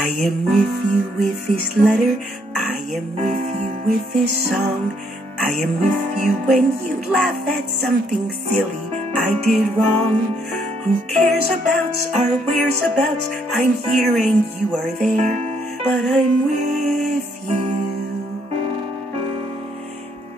I am with you with this letter. I am with you with this song. I am with you when you laugh at something silly I did wrong. Who cares about our whereabouts? I'm here and you are there, but I'm with you.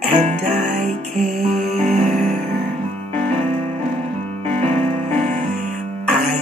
And I care.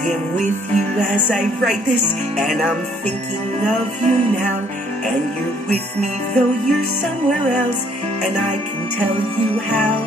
Am with you as I write this, and I'm thinking of you now. And you're with me, though you're somewhere else, and I can tell you how.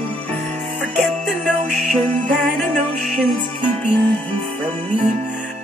Forget the notion that an ocean's keeping you from me.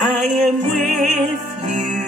I am with you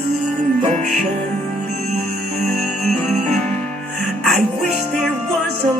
emotionally. I wish there was a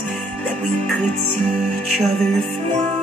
that we could see each other through.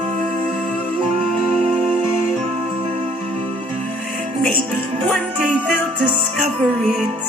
Maybe one day they'll discover it,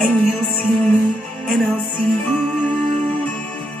and you'll see me, and I'll see you.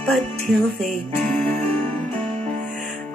But till they do,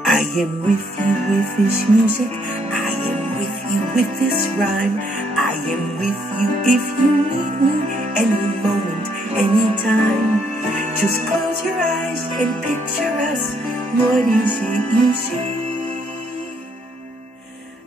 I am with you with this music. I am with you with this rhyme. I am with you if you need me any moment, anytime. Just close your eyes and picture us. What is it you see?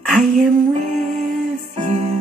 I am with you,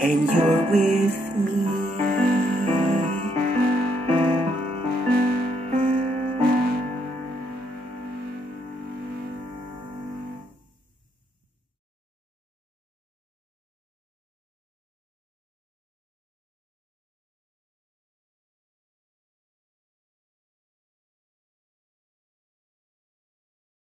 and you're with me.